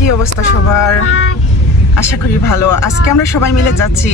কি অবস্থা সবার? আশা করি ভালো। আজকে আমরা সবাই মিলে যাচ্ছি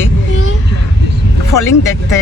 ফলিং দেখতে।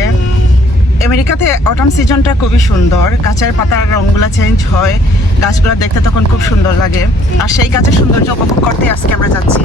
আমেরিকাতে অটম সিজনটা খুবই সুন্দর। গাছের পাতার রঙগুলো চেঞ্জ হয়। গাছগুলো দেখতে তখন খুব সুন্দর লাগে। আর সেই গাছের সৌন্দর্য উপভোগ করতে আজকে আমরা যাচ্ছি।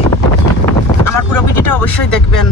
আমার পুরো ভিডিওটা অবশ্যই দেখবেন।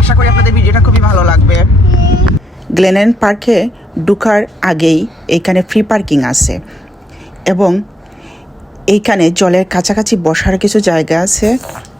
আশা করি আপনাদের ভিডিওটা খুবই ভালো লাগবে। গ্লেনেন পার্কে ঢুকার আগেই এইখানে ফ্রি পার্কিং আছে। এবং এইখানে জলের কাছাকাছি বসার কিছু জায়গা আছে।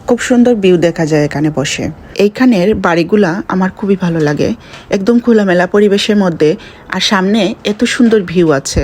খুব সুন্দর ভিউ দেখা যায় এখানে বসে। এইখানের বাড়িগুলা আমার খুবই ভালো লাগে। একদম খোলামেলা পরিবেশের মধ্যে আর সামনে এত সুন্দর ভিউ আছে।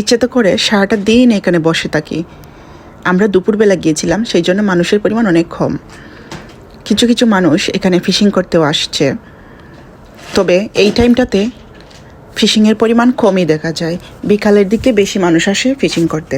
ইচ্ছে তো করে সারাটা দিন এখানে বসে থাকি। আমরা দুপুরবেলা গিয়েছিলাম, সেই জন্য মানুষের পরিমাণ অনেক কম। কিছু কিছু মানুষ এখানে ফিশিং করতেও আসছে। তবে এই টাইমটাতে ফিশিংয়ের পরিমাণ কমই দেখা যায়। বিকালের দিকে বেশি মানুষ আসে ফিশিং করতে।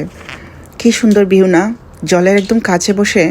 কী সুন্দর ভিউ না? জলের একদম কাছে বসে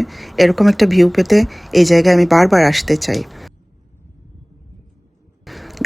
এরকম একটা ভিউ পেতে এই জায়গায় আমি বারবার আসতে চাই।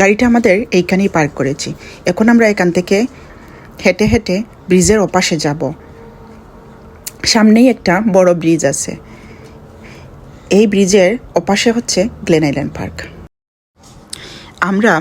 গাড়িটা আমাদের এইখানেই পার্ক করেছি। এখন আমরা এখান থেকে হেঁটে হেঁটে ব্রিজের ওপাশে যাব। সামনেই একটা বড় ব্রিজ আছে। এই ব্রিজের ওপাশে হচ্ছে গ্লেন আইল্যান্ড পার্ক আমরা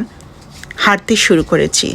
হাঁটতে শুরু করেছি।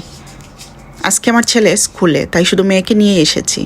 আজকে আমার ছেলে স্কুলে, তাই শুধু মেয়েকে নিয়ে এসেছি।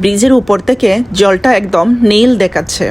ব্রিজের উপর থেকে জলটা একদম নীল দেখাচ্ছে।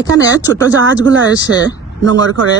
এখানে ছোট জাহাজগুলো এসে নোংর করে।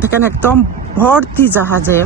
দেখেন একদম ভর্তি জাহাজে।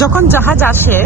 যখন জাহাজ আসে,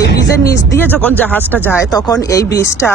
এই ব্রিজের নিচ দিয়ে যখন জাহাজটা যায়, তখন এই ব্রিজটা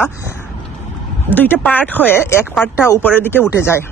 দুইটা পার্ট হয়ে এক পার্টটা উপরের দিকে উঠে যায়।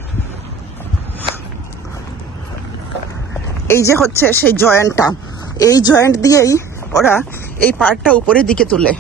এই যে হচ্ছে সেই জয়েন্টটা। এই জয়েন্ট দিয়েই ওরা এই পার্টটা উপরের দিকে তুলে।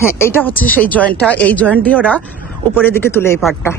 হ্যাঁ এইটা হচ্ছে সেই জয়েন্টটা। এই জয়েন্ট দিয়ে ওরা উপরের দিকে তুলে এই পার্টটা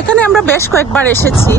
এখানে আমরা বেশ কয়েকবার এসেছি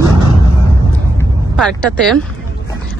পার্কটাতে।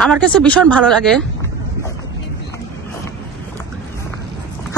আমার কাছে ভীষণ ভালো লাগে।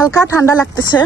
হালকা ঠান্ডা লাগতেছে।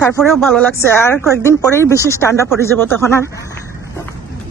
তারপরেও ভালো লাগছে। আর কয়েকদিন পরেই বেশি ঠান্ডা পড়ে যাব তখন আর।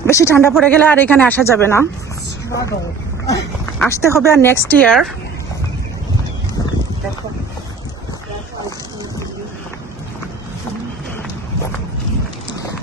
বেশি ঠান্ডা পড়ে গেলে আর এখানে আসা যাবে না। আসতে হবে আর নেক্সট ইয়ার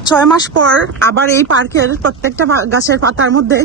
ছয় মাস পর আবার এই পার্কের প্রত্যেকটা গাছের পাতার মধ্যে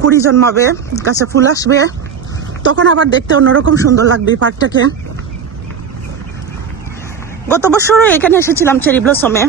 কুড়ি জন্মাবে, গাছে ফুল আসবে। তখন আবার দেখতে অন্যরকম সুন্দর লাগবে এই পার্কটাকে। গত বছরও এখানে এসেছিলাম চেরি ব্লসমে।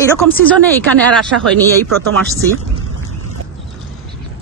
এইরকম সিজনে এখানে আর আসা হয়নি, এই প্রথম আসছি।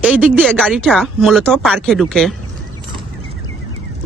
এই দিক দিয়ে গাড়িটা মূলত পার্কে ঢুকে।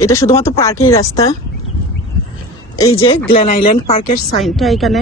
এটা শুধুমাত্র পার্কের রাস্তা। এই যে গ্ল্যান আইল্যান্ড পার্কের সাইনটা এখানে।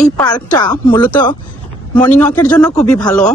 এই পার্কটা মূলত মর্নিং ওয়াকের জন্য খুবই ভালো।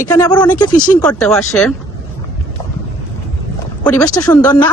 এখানে আবার অনেকে ফিশিং করতেও আসে। পরিবেশটা সুন্দর না?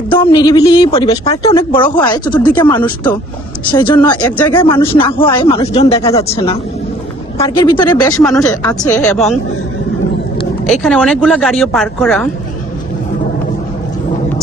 একদম নিরিবিলি পরিবেশ। পার্কটা অনেক বড় হওয়ায় চতুর্দিকে মানুষ তো। সেই জন্য এক জায়গায় মানুষ না হওয়ায় মানুষজন দেখা যাচ্ছে না। পার্কের ভিতরে বেশ মানুষ আছে এবং এখানে অনেকগুলো গাড়িও পার্ক করা।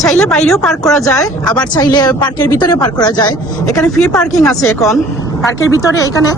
চাইলে বাইরেও পার্ক করা যায়, আবার চাইলে পার্কের ভিতরে পার্ক করা যায়। এখানে ফ্রি পার্কিং আছে এখন। পার্কের ভিতরে এখানে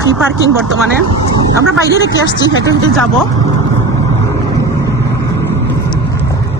ফ্রি পার্কিং বর্তমানে। আমরা বাইরে রেখে আসছি, হেঁটে হেঁটে যাব।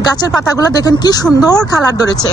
গাছের পাতাগুলো দেখেন কি সুন্দর কালার ধরেছে।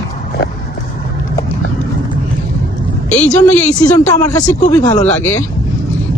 এই জন্য এই সিজনটা আমার কাছে খুবই ভালো লাগে।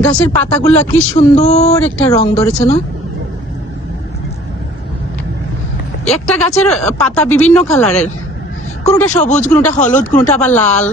গাছের পাতাগুলো কি সুন্দর একটা রং ধরেছে না? একটা গাছের পাতা বিভিন্ন কালারের কোনোটা সবুজ, কোনোটা হলুদ, কোনোটা আবার লাল।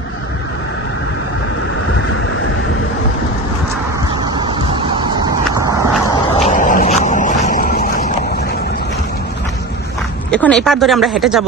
এখন এই পার ধরে আমরা হেঁটে যাব।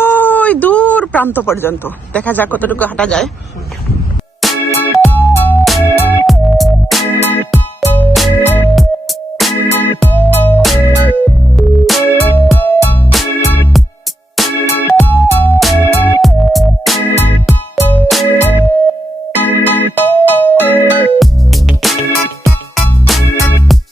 ওই দূর প্রান্ত পর্যন্ত। দেখা যাক কতটুকু হাঁটা যায়।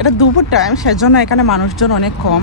এটা দুপুর টাইম সেজন্য এখানে মানুষজন অনেক কম।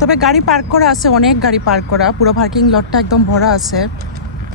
তবে গাড়ি পার্ক করা আছে, অনেক গাড়ি পার্ক করা। পুরো পার্কিং লটটা একদম ভরা আছে।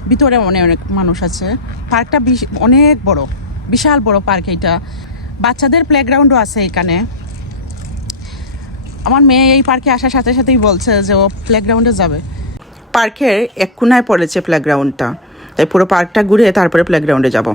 ভিতরে অনেক অনেক মানুষ আছে। পার্কটা অনেক বড়। বিশাল বড় পার্ক এইটা। বাচ্চাদের প্লেগ্রাউন্ডও আছে এখানে। আমার মেয়ে এই পার্কে আসার সাথে সাথেই বলছে যে ও প্লেগ্রাউন্ডে যাবে। পার্কের এক কোনায় পড়েছে প্লেগ্রাউন্ডটা তাই পুরো পার্কটা ঘুরে তারপরে প্লেগ্রাউন্ডে যাব।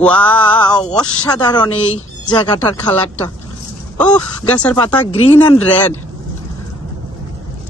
ওয়াও অসাধারণ এই জায়গাটার কালারটা। ওহ গাছের পাতা গ্রিন অ্যান্ড রেড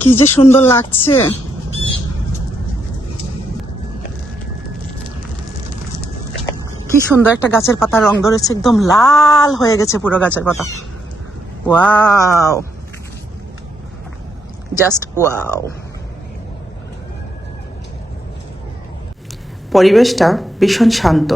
কি যে সুন্দর লাগছে। কি সুন্দর একটা গাছের পাতা রং ধরেছে, একদম লাল হয়ে গেছে পুরো গাছের পাতা। ওয়াও জাস্ট ওয়াও পরিবেশটা ভীষণ শান্ত।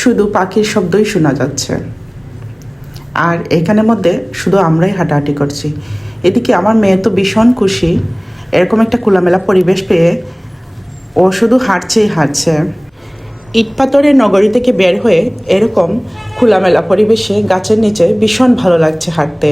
শুধু পাখির শব্দই শোনা যাচ্ছে। আর এখানের মধ্যে শুধু আমরাই হাঁটাহাঁটি করছি। এদিকে আমার মেয়ে তো ভীষণ খুশি। এরকম একটা খোলামেলা পরিবেশ পেয়ে ও শুধু হাঁটছেই হাঁটছে। ইটপাথরের নগরী থেকে বের হয়ে এরকম খোলামেলা পরিবেশে গাছের নিচে ভীষণ ভালো লাগছে হাঁটতে।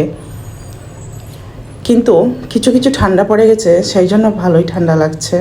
কিন্তু কিছু কিছু ঠান্ডা পড়ে গেছে, সেই জন্য ভালোই ঠান্ডা লাগছে।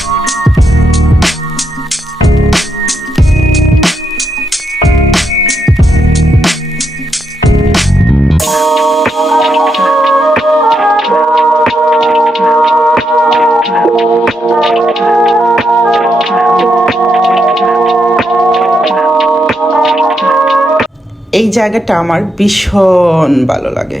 এই জায়গাটা আমার ভীষণ ভালো লাগে।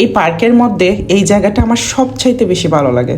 এই পার্কের মধ্যে এই জায়গাটা আমার সবচাইতে বেশি ভালো লাগে।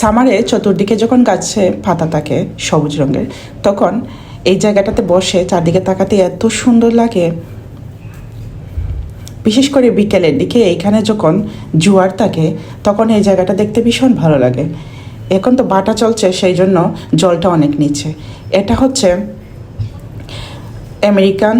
সামারে চতুর্দিকে যখন গাছে পাতা থাকে সবুজ রঙের, তখন এই জায়গাটাতে বসে চারদিকে তাকাতে এত সুন্দর লাগে। বিশেষ করে বিকেলের দিকে এইখানে যখন জোয়ার থাকে, তখন এই জায়গাটা দেখতে ভীষণ ভালো লাগে। এখন তো বাটা চলছে, সেই জন্য জলটা অনেক নিচে। এটা হচ্ছে আমেরিকান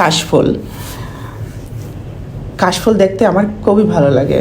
কাশফুল। কাশফুল দেখতে আমার খুবই ভালো লাগে।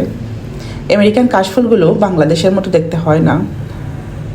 আমেরিকান কাশফুলগুলো বাংলাদেশের মতো দেখতে হয় না।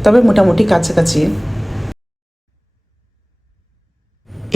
তবে মোটামুটি কাছাকাছি।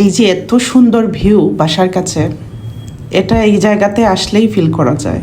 এই যে এত সুন্দর ভিউ বাসার কাছে, এটা এই জায়গাতে আসলেই ফিল করা যায়।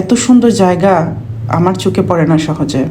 এত সুন্দর জায়গা আমার চোখে পড়ে না সহজে।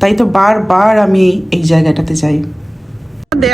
তাই তো বারবার আমি এই জায়গাটাতে যাই।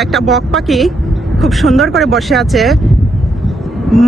একটা বক পাখি খুব সুন্দর করে বসে আছে।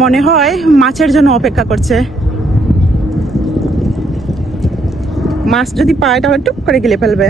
মনে হয় মাছের জন্য অপেক্ষা করছে। মাছ যদি পায় তাহলে টুক করে গেলে ফেলবে।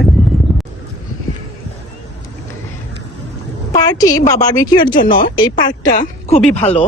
পার্টি বা বারবিকিউর জন্য এই পার্কটা খুবই ভালো।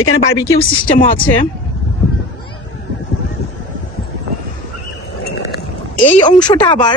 এখানে বারবিকিউ সিস্টেমও আছে। এই অংশটা আবার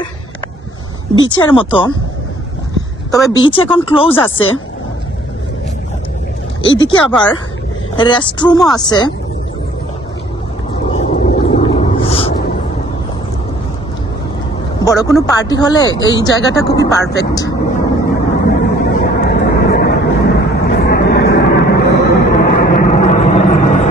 বিচের মতো। তবে বিচ এখন ক্লোজ আছে। এইদিকে আবার রেস্টরুমও আছে। বড় কোনো পার্টি হলে এই জায়গাটা খুবই পারফেক্ট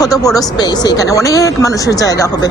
কত বড় স্পেস এখানে, অনেক মানুষের জায়গা হবে।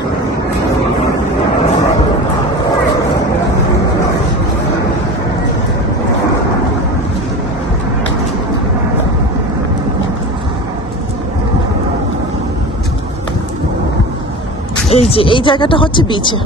এই যে, এই জায়গাটা হচ্ছে বিচে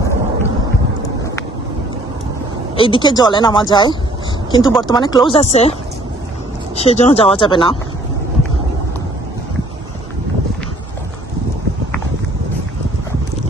এইদিকে জলে নামা যায়, কিন্তু বর্তমানে ক্লোজ আছে সেই জন্য যাওয়া যাবে না।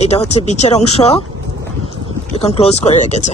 এটা হচ্ছে বিচের অংশ, এখন ক্লোজ করে রেখেছে।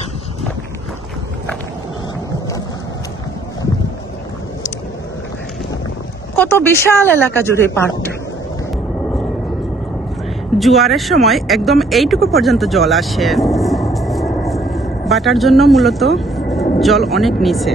কত বিশাল এলাকা জুড়ে পার্কটা জোয়ারের সময় একদম এইটুকু পর্যন্ত জল আসে। বাটার জন্য মূলত জল অনেক নিচে।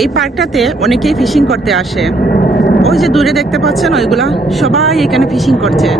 এই পার্কটাতে অনেকেই ফিশিং করতে আসে। ওই যে দূরে দেখতে পাচ্ছেন, ওইগুলা সবাই এখানে ফিশিং করছে।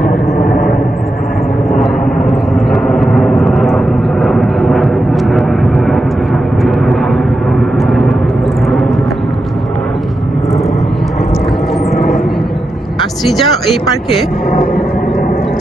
আর সৃজা এই পার্কে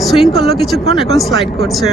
সুইং করল কিছুক্ষণ, এখন স্লাইড করছে।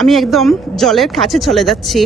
আমি একদম জলের কাছে চলে যাচ্ছি।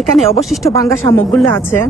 এখানে অবশিষ্ট বাঙ্গা শামুকগুলো আছে।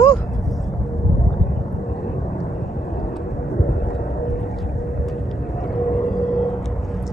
ও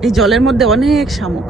এই জলের মধ্যে অনেক শামুক।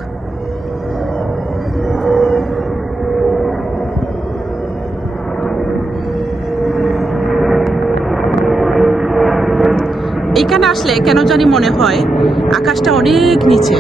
এখানে আসলে কেন জানি মনে হয় আকাশটা অনেক নিচে।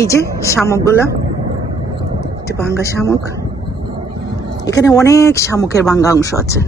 এই যে শামুকগুলা বাঙ্গা শামুক। এখানে অনেক শামুকের বাঙ্গা অংশ আছে।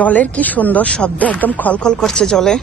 জলের কি সুন্দর শব্দ একদম খলখল করছে জলে।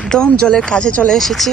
একদম জলের কাছে চলে এসেছি।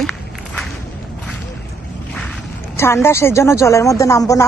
ঠান্ডা সেই জন্য জলের মধ্যে নামবো না।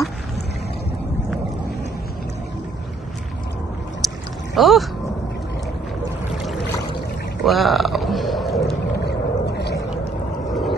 ও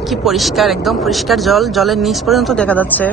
কি পরিষ্কার, একদম পরিষ্কার জল, জলের নিচ পর্যন্ত দেখা যাচ্ছে।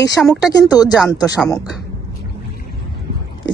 এই শামুকটা কিন্তু জান্ত শামুক।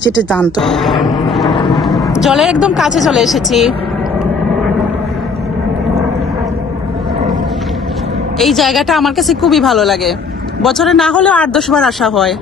যেটা জান্ত। জলের একদম কাছে চলে এসেছি। এই জায়গাটা আমার কাছে খুবই ভালো লাগে। বছরে না হলেও আট দশ বার আসা হয়।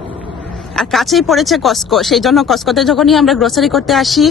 আর কাছেই পড়েছে কস্কো। সেই জন্য কস্কোতে যখনই আমরা গ্রোসারি করতে আসি,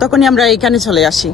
তখনই আমরা এখানে চলে আসি।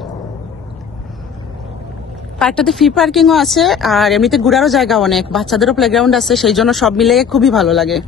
পার্কটাতে ফ্রি পার্কিংও আছে, আর এমনিতে ঘুরারও জায়গা অনেক, বাচ্চাদেরও প্লেগ্রাউন্ড আছে, সেই জন্য সব মিলিয়ে খুবই ভালো লাগে।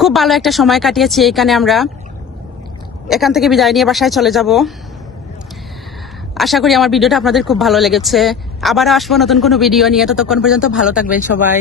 খুব ভালো একটা সময় কাটিয়েছি এখানে আমরা। এখান থেকে বিদায় নিয়ে বাসায় চলে যাব। আশা করি আমার ভিডিওটা আপনাদের খুব ভালো লেগেছে। আবারও আসব নতুন কোনো ভিডিও নিয়ে। ততক্ষণ পর্যন্ত ভালো থাকবেন সবাই।